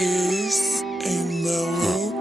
is in the world.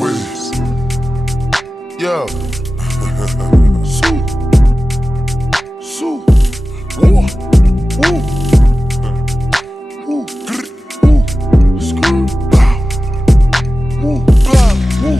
Wiz. Yo. Woo. Woo. Woo. Woo. Woo. Woo.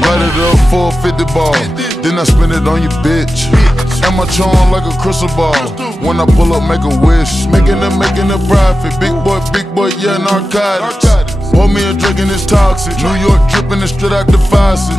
Light it up for 50 ball. Then I spend it on your bitch. And my charm like a crystal ball. When I pull up, make a wish. Making it, making a profit. Big boy, big boy, yeah, narcotics. Pour me a drink and it's toxic. New York dripping it straight out the faucet.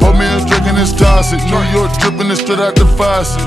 Pour me a drink and it's toxic. New York dripping it straight out the faucet.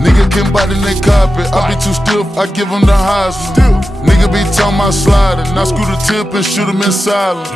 Nigga can bite in they carpet. I be too stiff, I give them the highs. Nigga be talking about sliding. I screw the tip and shoot him in silence.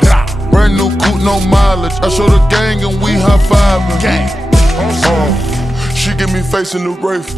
Brand new coupe, no mileage. I show the gang and we high fiving. Uh, she give me facing the wraith.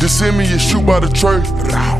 They send me a shoot by the tray.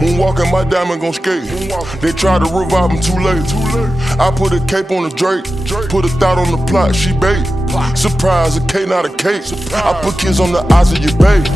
When walking, my diamond gon' skate. They try to revive him too late. I put a cape on the Drake. Put a thought on the plot, she bait. Surprise, a K, not a cake. I put kids on the eyes of your babe.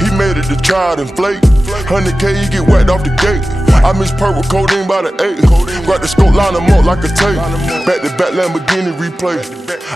He made it to try and flake. 100K, he get whacked off the gate. I miss purple codeine by the eight. Grab the scope, line them up like a tape. Back to back Lamborghini replay.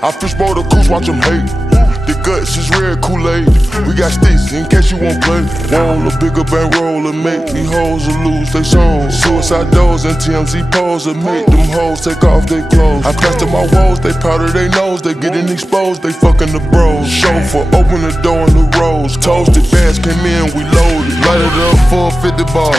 I fishbowl the coos, watch them hate. The guts is red Kool-Aid. We got sticks in case you won't play. Roll a bigger bankroll and make these hoes or lose they souls. Suicide doors and TMZ pose and make them hoes take off their clothes. I plaster my walls, they powder their nose, they getting exposed, they fucking the bros. Chauffeur, open the door in the rose. Toasted bags came in, we loaded. Light it up for a 50 ball.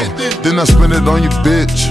Then I spin it on your bitch.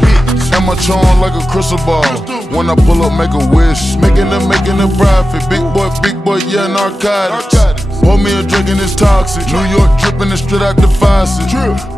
And my charm like a crystal ball. When I pull up, make a wish. Making it, making a profit. Big boy, big boy, yeah, narcotics. Pour me a drink and it's toxic. New York dripping it straight out the faucet.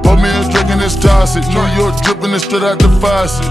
Pour me a drink and it's toxic. New York dripping it straight out the faucet.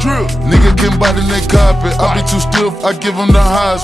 Nigga can bite in they carpet. I be too stiff, I give them the highs.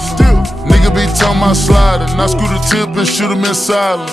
Nigga be talking about sliding. I screw the tip and shoot him in silence.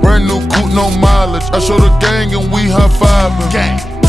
Brand new coupe, no mileage. I show the gang and we high fiving.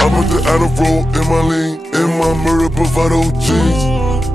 I'm with the Adderall in my lean, in my murder bravado jeans.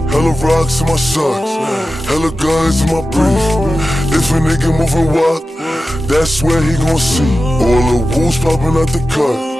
Hella rocks in my socks, hella guns in my brief. If a nigga moving wild, that's where he gon' see. All the wolves popping out the cut.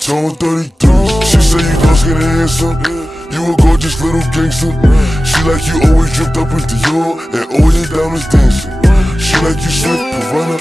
Tone 33. She say you don't get handsome. You a gorgeous little gangster. She like you always dripped up in Dior and all your diamonds dancing. She like you slick Piranha.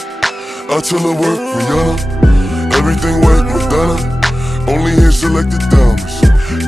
I tell her work Rihanna. Everything work Madonna. Only in selected diamonds.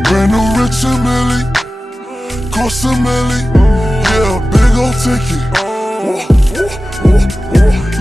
Brand new Richard Mille. Cost a milli. Yeah, big ol' ticket.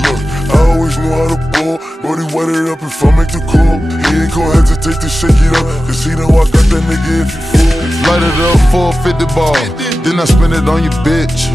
Look, I always know how to ball. But he wet it up if I make the call. He ain't gon' hesitate to shake it up. Cause he know I got that nigga if you fool. Light it up for a 50 ball. Then I spin it on your bitch.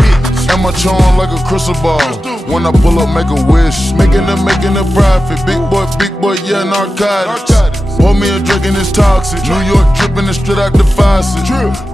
And my charm like a crystal ball. When I pull up, make a wish. Making it, making a profit. Big boy, big boy, yeah, narcotics. Pour me a drink and it's toxic. New York dripping it straight out the faucet.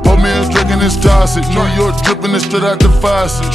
Pour me a drink and it's toxic. New York dripping it straight out the faucet.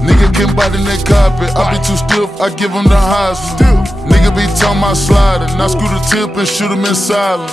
Nigga can't buy the their carpet. I be too stiff, I give them the highs. Nigga be talking about sliding. I screw the tip and shoot him in silence.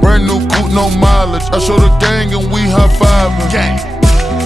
Brand new coupe, no mileage. I show the gang and we high fiving.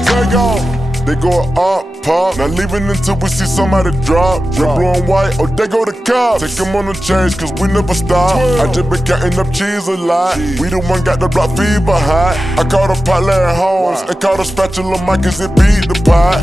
Take off. They go up, pop. Not leaving until we see somebody drop. Drip blue and white, or they go to cops. Take them on the chase, cause we never stop. I just been counting up cheese a lot. We the one got the block fever hot. I called a pot Larry Holmes and called a spatula mic cause it beat the pot.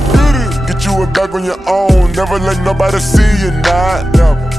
Get you a bag on your own, never let nobody see you not.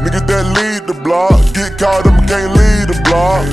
Niggas that lead the block, get caught them can't lead the block.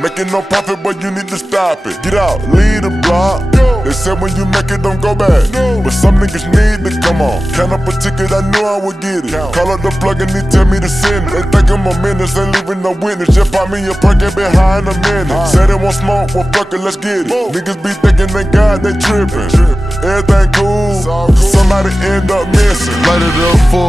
Making no profit, but you need to stop it. Get out, lead the block. They said when you make it, don't go back. But some niggas need to come on. Count up a ticket, I knew I would get it. Call up the plug and he tell me to send it. They think I'm a menace, ain't leaving no witness. Just pop me a and behind a minute. Say they want smoke, well fuck it, let's get it. Niggas be thinking they God, they tripping. Everything cool, somebody end up missing. Light it up for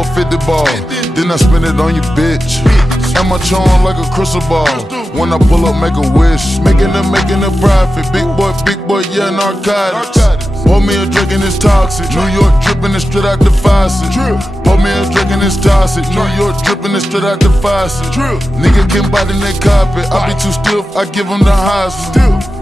a 50 ball. Then I spend it on your bitch. And my charm like a crystal ball. When I pull up, make a wish. Making it, making a profit. Big boy, big boy, yeah, narcotics. Pour me a drink and it's toxic. New York dripping it straight out the faucet. Pour me a drink and it's toxic. New York dripping it straight out the faucet. Nigga can bite in their carpet. I be too stiff, I give them the highs.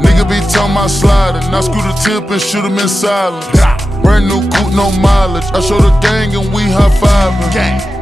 Nigga be talking about sliding. I screw the tip and shoot him in silence. Brand new coupe, no mileage. I show the gang and we high fiving.